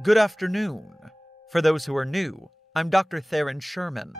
Good afternoon. For those who are new, I'm Dr. Theron Sherman.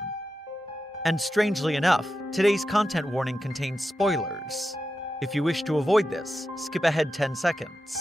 And strangely enough, today's content warning contains spoilers. If you wish to avoid this, skip ahead 10 seconds.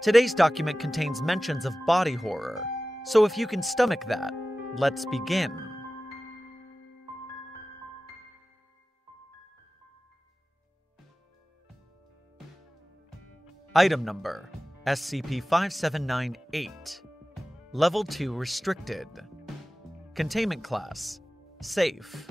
Today's document contains mentions of body horror, so if you can stomach that, let's begin. Item number SCP 5798. Level 2 Restricted. Containment Class Safe.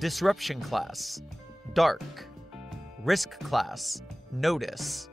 Disruption Class Dark. Risk Class Notice.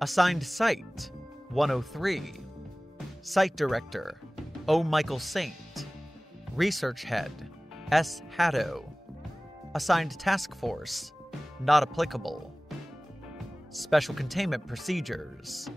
Assigned Site 103. Site Director O. Michael Saint. Research Head S. Haddo. Assigned Task Force Not applicable. Special Containment Procedures.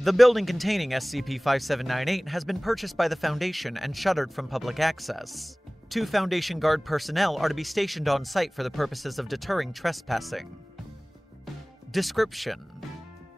The building containing SCP 5798 has been purchased by the Foundation and shuttered from public access. Two Foundation Guard personnel are to be stationed on site for the purposes of deterring trespassing. Description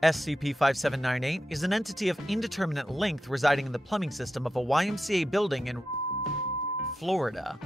SCP 5798 is an entity of indeterminate length residing in the plumbing system of a YMCA building in Florida.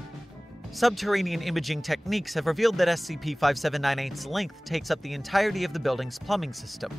Subterranean imaging techniques have revealed that SCP 5798's length takes up the entirety of the building's plumbing system.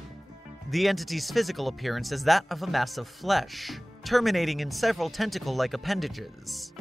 The entity's physical appearance is that of a mass of flesh, terminating in several tentacle like appendages.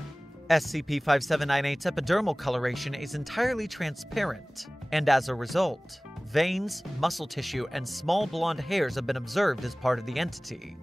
SCP 5798's epidermal coloration is entirely transparent, and as a result, veins, muscle tissue, and small blonde hairs have been observed as part of the entity.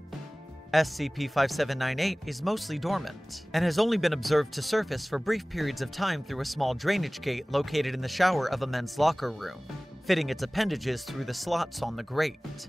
SCP 5798 is mostly dormant and has only been observed to surface for brief periods of time through a small drainage gate located in the shower of a men's locker room, fitting its appendages through the slots on the grate.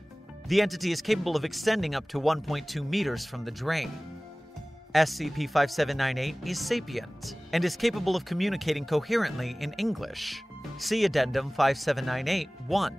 The entity is capable of extending up to 1.2 meters from the drain. SCP 5798 is sapient and is capable of communicating coherently in English. See Addendum 5798 1.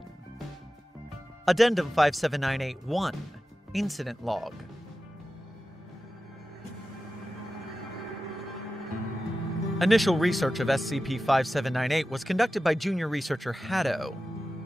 Addendum 5798 1 Incident Log. Initial research of SCP 5798 was conducted by junior researcher Haddo.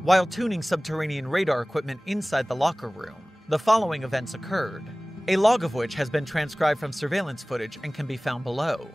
While tuning subterranean radar equipment inside the locker room, the following events occurred, a log of which has been transcribed from surveillance footage and can be found below.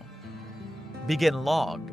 Begin log.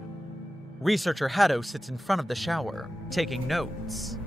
Researcher Haddo sits in front of the shower, taking notes.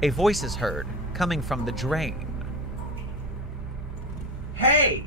A voice is heard, coming from the drain. Hey!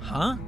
Huh?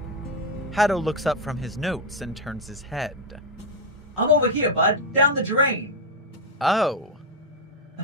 Haddo looks up from his notes and turns his head. I'm over here, bud. Down the drain. Oh,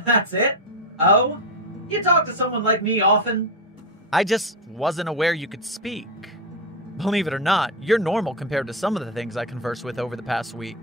That's it? Oh? You talk to someone like me often? I just wasn't aware you could speak. Believe it or not, you're normal compared to some of the things I conversed with over the past week.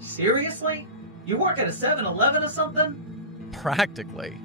Seriously? You work at a 7 Eleven or something? Practically.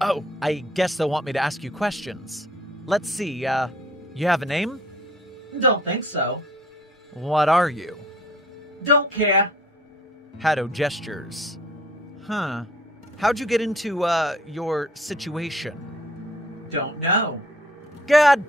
Oh, I guess they'll want me to ask you questions. Let's see, uh, you have a name? Don't think so. What are you? Don't care. Haddo gestures. Huh. How'd you get into, uh, your situation? Don't know. God.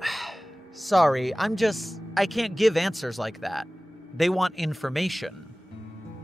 Sorry, I'm just. I can't give answers like that. They want information.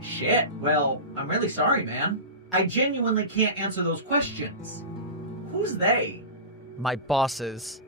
Shit. Well, I'm really sorry, man. I genuinely can't answer those questions. Who's they? My bosses.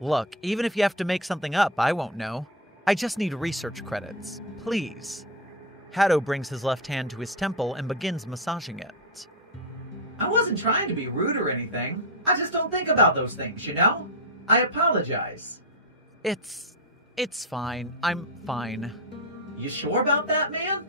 Look, even if you have to make something up, I won't know. I just need research credits. Please. Haddo brings his left hand to his temple and begins massaging it. I wasn't trying to be rude or anything. I just don't think about those things, you know? I apologize. It's. it's fine. I'm fine. You sure about that, man?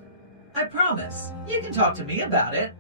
I promise. You can talk to me about it.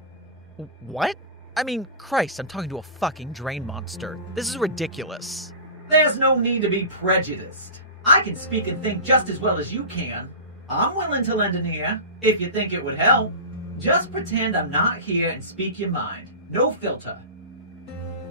What? I mean, Christ, I'm talking to a fucking drain monster. This is ridiculous. There's no need to be prejudiced. I can speak and think just as well as you can. I'm willing to lend an ear, if you think it would help. Just pretend I'm not here and speak your mind. No filter.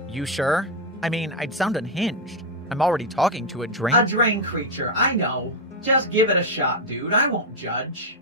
You sure? I mean, I'd sound unhinged. I'm already talking to a drain. A drain creature, I know. Just give it a shot, dude. I won't judge.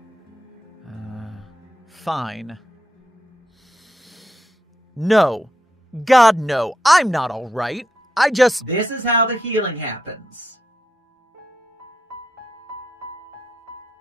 Uh, fine. No. God, no. I'm not alright. I just. This is how the healing happens.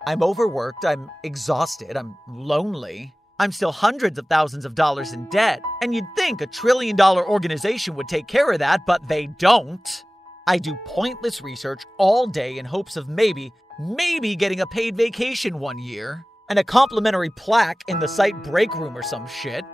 I'm overworked. I'm exhausted. I'm lonely. I'm still hundreds of thousands of dollars in debt, and you'd think a trillion dollar organization would take care of that, but they don't. I do pointless research all day in hopes of maybe, maybe getting a paid vacation one year, and a complimentary plaque in the site break room or some shit.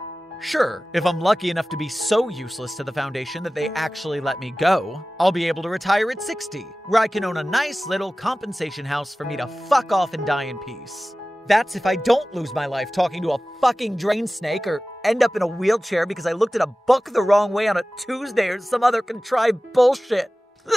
Sure, if I'm lucky enough to be so useless to the Foundation that they actually let me go, I'll be able to retire at 60, where I can own a nice little compensation house for me to fuck off and die in peace. That's if I don't lose my life talking to a fucking drain snake or end up in a wheelchair because I looked at a book the wrong way on a Tuesday or some other contrived bullshit.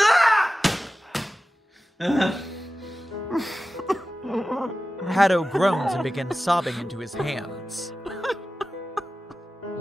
Haddo groans and begins sobbing into his hands.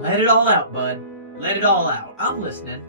Let it all out, bud. Let it all out. I'm listening.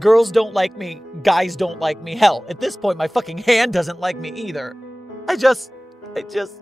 Girls don't like me, guys don't like me. Hell, at this point, my fucking hand doesn't like me either. I just, I just,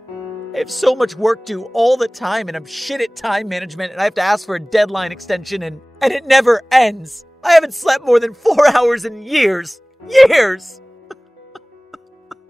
I have so much work due all the time, and I'm shit at time management, and I have to ask for a deadline extension, and, and it never ends. I haven't slept more than four hours in years. Years!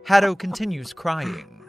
Haddo continues crying.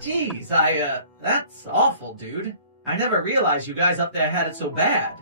Jeez, I, uh, that's awful, dude. I never realized you guys up there had it so bad.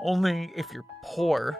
Only if you're poor.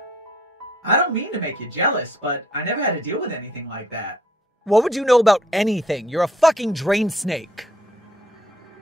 I don't mean to make you jealous, but I never had to deal with anything like that. What would you know about anything? You're a fucking drain snake.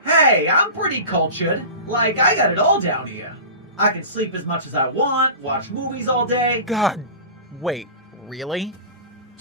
Hey, I'm pretty cultured. Like, I got it all down here. I can sleep as much as I want, watch movies all day. God, wait, really?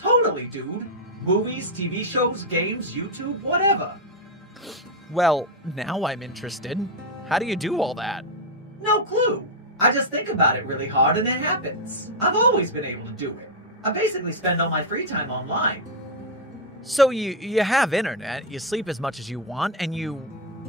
Totally, dude. Movies, TV shows, games, YouTube, whatever. Well, now I'm interested. How do you do all that? No clue. I just think about it really hard and it happens. I've always been able to do it. I basically spend all my free time online. So you you have internet, you sleep as much as you want, and you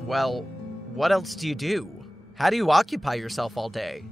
well, what else do you do? How do you occupy yourself all day?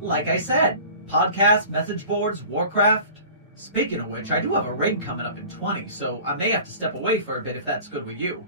Like I said, podcasts, message boards, Warcraft. Speaking of which, I do have a raid coming up in 20, so I may have to step away for a bit if that's good with you.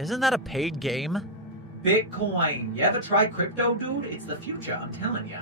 Isn't that a paid game? Bitcoin. You ever try crypto, dude? It's the future, I'm telling you.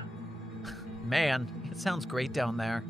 Man, it sounds great down there.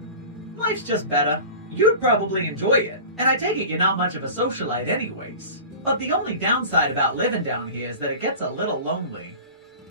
Life's just better. You'd probably enjoy it. And I take it you're not much of a socialite anyways. But the only downside about living down here is that it gets a little lonely.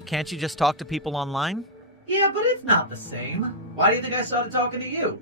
Can't you just talk to people online? Yeah, but it's not the same. Why do you think I started talking to you?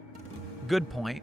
Good point.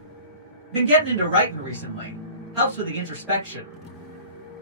Been getting into writing recently. Helps with the introspection.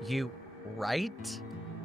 You write?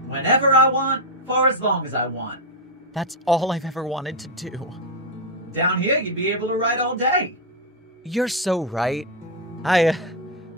Whenever I want, for as long as I want. That's all I've ever wanted to do. Down here, you'd be able to write all day. You're so right. I uh,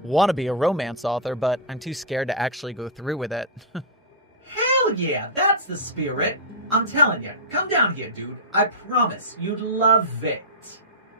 want to be a romance author, but I'm too scared to actually go through with it. Hell yeah, that's the spirit. I'm telling you, come down here, dude. I promise you'd love it.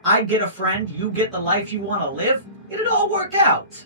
I get a friend, you get the life you want to live, it'd all work out.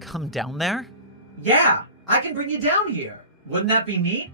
Come down there? Yeah, I can bring you down here. Wouldn't that be neat?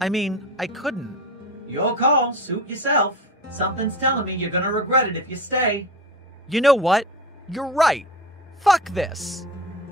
I mean, I couldn't. Your call, suit yourself. Something's telling me you're gonna regret it if you stay. You know what? You're right. Fuck this.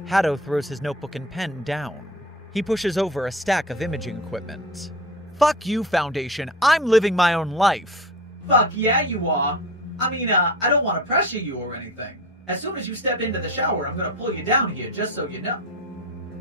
Haddo throws his notebook and pen down. He pushes over a stack of imaging equipment. Fuck you, Foundation. I'm living my own life. Fuck yeah, you are. I mean, uh, I don't want to pressure you or anything. As soon as you step into the shower, I'm gonna pull you down here, just so you know.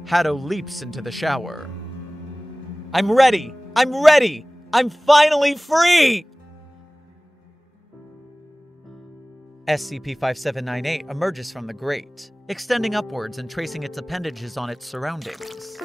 Haddo leaps into the shower. I'm ready! I'm ready! I'm finally free! SCP 5798 emerges from the grate, extending upwards and tracing its appendages on its surroundings.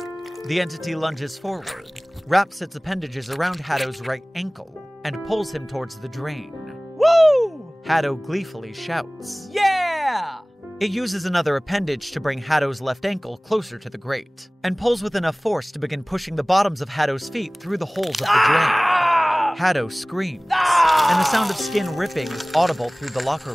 The entity lunges forward, wraps its appendages around Haddo's right ankle, and pulls him towards the drain. Woo! Haddo gleefully shouts. Yeah! It uses another appendage to bring Haddo's left ankle closer to the grate, and pulls with enough force to begin pushing the bottoms of Haddo's feet through the holes of the ah! drain. Haddo screams, ah! and the sound of skin ripping is audible through the locker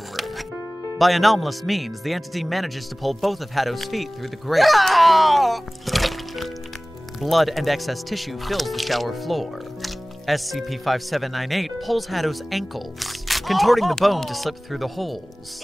room. By anomalous means, the entity manages to pull both of Haddo's feet through the grate. Blood and excess tissue fills the shower floor. SCP 5798 pulls Haddo's ankles, contorting the bone to slip through the holes.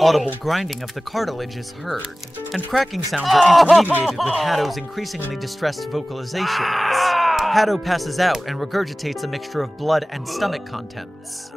Audible grinding of the cartilage is heard, and cracking sounds are intermediated with Haddo's increasingly distressed vocalizations. Haddo passes out and regurgitates a mixture of blood and stomach contents.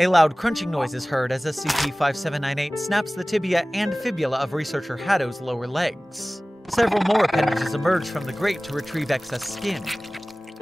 A loud crunching noise is heard as SCP 5798 snaps the tibia and fibula of researcher Haddo's lower legs. Several more appendages emerge from the grate to retrieve excess skin.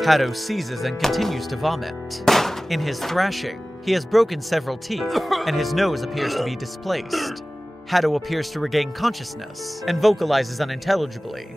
Haddo seizes and continues to vomit. In his thrashing, he has broken several teeth, and his nose appears to be displaced. Haddo appears to regain consciousness and vocalizes unintelligibly.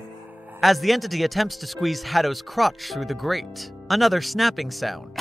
As the entity attempts to squeeze Haddo's crotch through the grate, another snapping sound,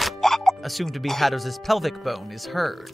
assumed to be Haddo's pelvic bone, is heard.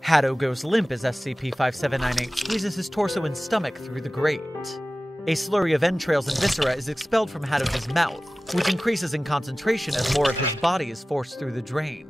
Haddo goes limp as SCP-5798 squeezes his torso and stomach through the grate. A slurry of entrails and viscera is expelled from Haddo's mouth, which increases in concentration as more of his body is forced through the drain.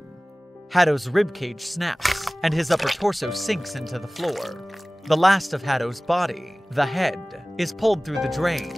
Haddo's ribcage snaps, and his upper torso sinks into the floor. The last of Haddo's body, the head, is pulled through the drain.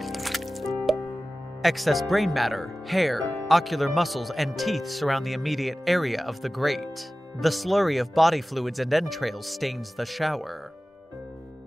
Excess brain matter, hair, ocular muscles, and teeth surround the immediate area of the grate. The slurry of body fluids and entrails stains the shower.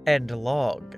End log.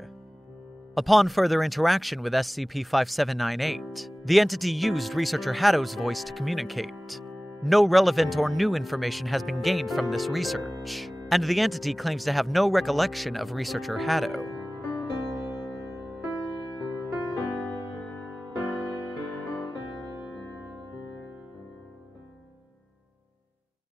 Upon further interaction with SCP 5798, the entity used researcher Haddo's voice to communicate. No relevant or new information has been gained from this research, and the entity claims to have no recollection of researcher Haddo.